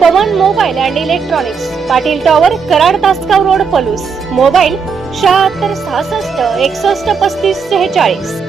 Pawan mobile and electronics Patil tower Karad Tasgaon road Palus. Mobile शहात्तर सहासष्ट एकसष्ट पस्तीस सेहेचाळीस.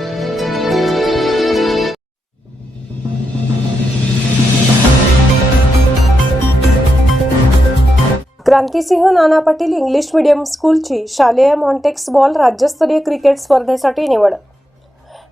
क्रांतिसिंह नाना पाटील इंग्लिश मीडियम स्कूलची शालेय मॉन्टेक्स बॉल राज्यस्तरीय क्रिकेट स्पर्धेसाठी निवड.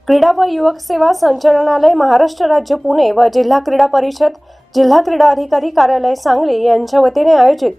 क्रीडा व युवक सेवा संचालनालय महाराष्ट्र राज्य पुणे व जिल्हा क्रीडा परिषद जिल्हा क्रीडा अधिकारी कार्यालय सांगली यांच्या वतीने आयोजित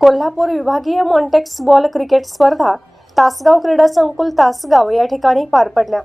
कोल्हापूर विभागीय मॉन्टेक्स बॉल क्रिकेट स्पर्धा तासगाव क्रीडा संकुल तासगाव या ठिकाणी पार पडल्या.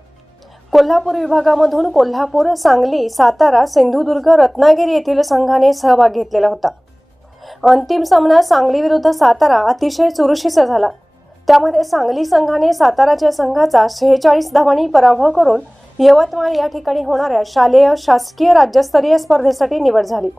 कोल्हापूर विभागामधून कोल्हापूर सांगली सातारा सिंधुदुर्ग रत्नागिरी येथील संघाने सहभाग घेतलेला होता. अंतिम सामना सांगली विरुद्ध सातारा अतिशय चुरशीचा झाला. त्यामध्ये सांगली संघाने साताराच्या संघाचा शेहेचाळीस धावांनी पराभव करून यवतमाळ या ठिकाणी होणाऱ्या शालेय शासकीय राज्यस्तरीय स्पर्धेसाठी निवड झाली.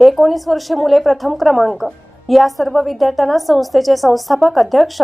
एकोणीस वर्षे मुले प्रथम क्रमांक. या सर्व विद्यार्थ्यांना संस्थेचे संस्थापक अध्यक्ष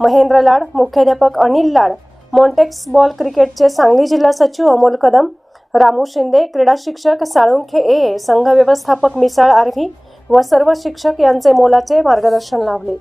महेंद्र लाड मुख्याध्यापक अनिल लाड मॉन्टेक्स बॉल क्रिकेटचे सांगली जिल्हा सचिव अमोल कदम रामू शिंदे क्रीडा शिक्षक साळुंखे ए संघ व्यवस्थापक मिसाळ आरव्ही व सर्व शिक्षक यांचे मोलाचे मार्गदर्शन लाभले.